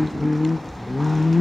Mm-hmm.